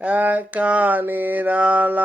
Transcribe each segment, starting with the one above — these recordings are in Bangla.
একা নিরালায়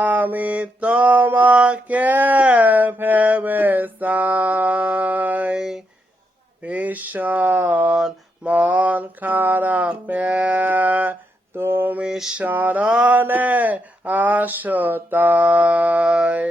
আমি তোমাকে ভেবে চাই ভীষণ মন খারাপে তুমি স্মরণে আসো তাই।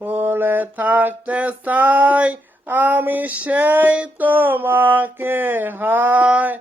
ভুলে থাকতে চাই আমি সেই তোমাকে হায়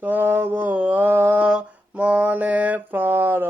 তবুও মনে পর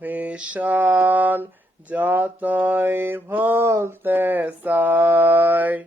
ভীষণ যতই ভুলতে চাই।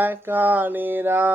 একা নিরালায়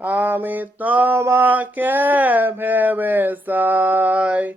আমি তোমাকে ভেবে চাই।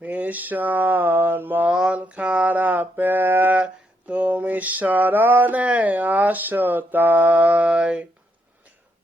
ভীষণ মন খারাপে তুমি শরণে আসো তাই।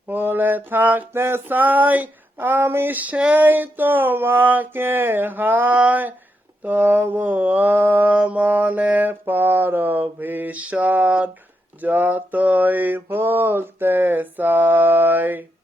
বলে থাকতে চাই, আমি সেই তোমাকে হায় তবুও মনে পর ভীষণ, যতই ভুলতে চাই।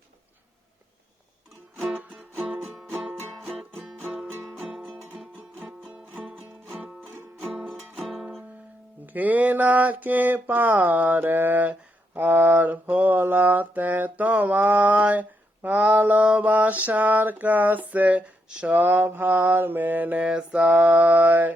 ঘৃণাকে পারে, আর ভোলাতে তোমায় ভালোবাসার কাছে সভার মেনে চায়।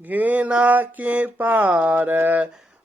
ঘৃণা কি পারে,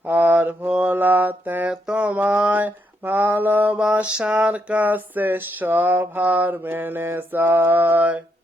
আর ভোলাতে তোমায় ভালোবাসার কাছে সভার মেনে চায়।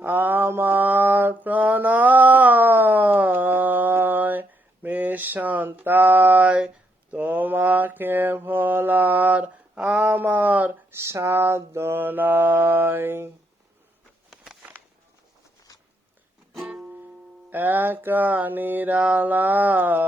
আমার প্রণয় মিশন তোমাকে ভোলার আমার সাধ্য নাই একা নিরালায়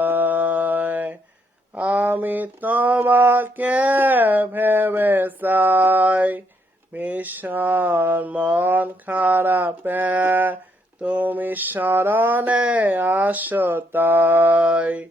আমি তোমাকে ভেবে চাই ভীষণ মন খারাপে, তুমি স্মরণে আসো তাই।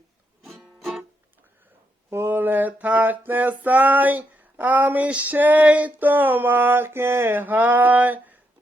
ভুলে থাকতে চাই আমি সেই তোমাকে, হায়,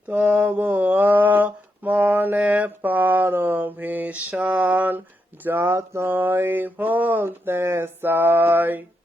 তবুও মনে পর ভীষণ যতই ভুলতে চাই।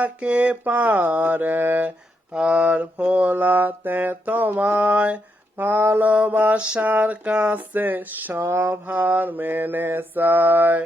ঘৃণাকে পারে, আর ভোলাতে তোমায় ভালোবাসার কাছে সভার মেনে চায়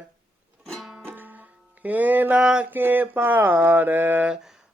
ঘৃণাকে পারে,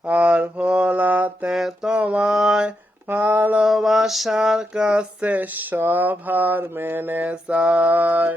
আর ভোলাতে তোমায় ভালোবাসার কাছে সভার মেনে চায়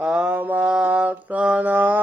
আমার প্রণয়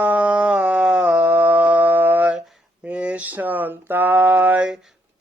মিশন তাই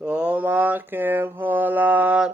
তোমাকে ভোলার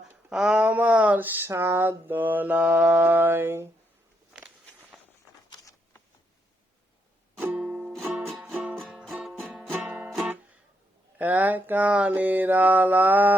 আমার সাধ্য নাই একা নিরালায়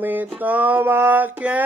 আমি তোমাকে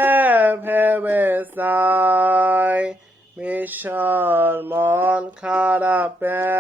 ভেবে চাই। মিশন মন খারাপে,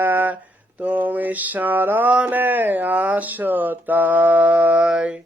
তুমি স্মরণে আসো তাই।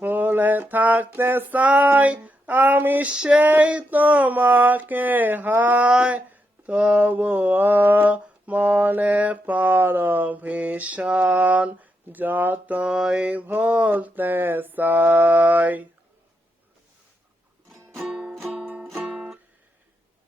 ভুলে থাকতে চাই, আমি সেই তোমাকে হায়। তবুও মনে পর ভীষণ যতই ভুলতে চাই।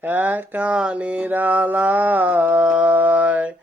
একা নিরালায়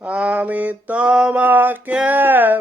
আমি তোমাকে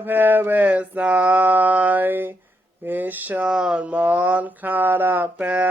ভেবে চাই। ভীষণ মন খারাপে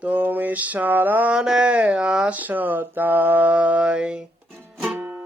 তুমি স্মরণে আসো তাই।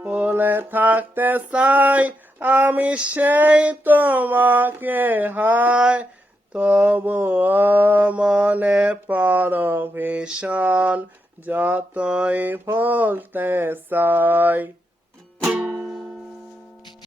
বলে থাকতে চাই আমি সেই তোমাকে হায় তবু মনে পর ভীষণ যতই ভুলতে চাই।